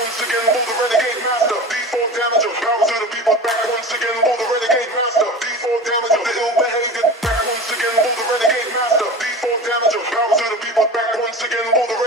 once again, rule the renegade master, D4 damager, power to the people. Back once again, rule the renegade master, D4 damager, the ill-behaved. Back once again, rule the renegade master, D4 damager, power to the people. Back once again, mother.